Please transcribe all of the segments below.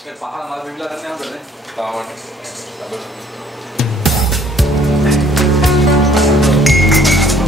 පහ මාර බිවිලා ගන්න හොඳනේ. තාමට.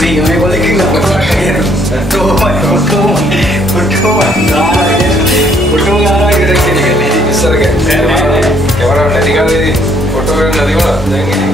මේ යෝනේ කොලකින් ලබන තෝ තෝ ෆොටෝ ගාරේ ෆොටෝ ගාරේ කරගෙන ඉන්නේ ඉස්සර ගෑ. කැමරාව නැති කාලේදී ෆොටෝ ගන්න නැති වුණා. දැන් ඉතින්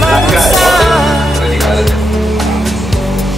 ලංකාවේ නැති කාලේ.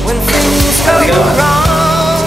When things go wrong,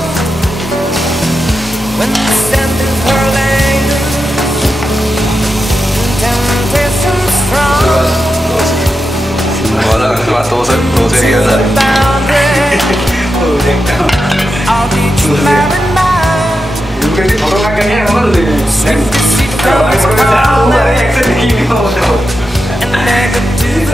when the todo, todo sería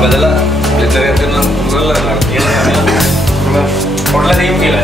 பதிலாக லிட்டரேச்சர் பொருளதையும் கீழே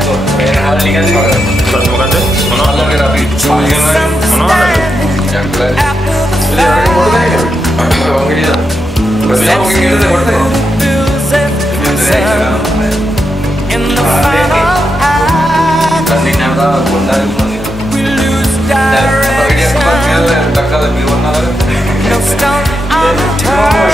கொண்டாடி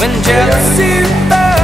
When jealousy burns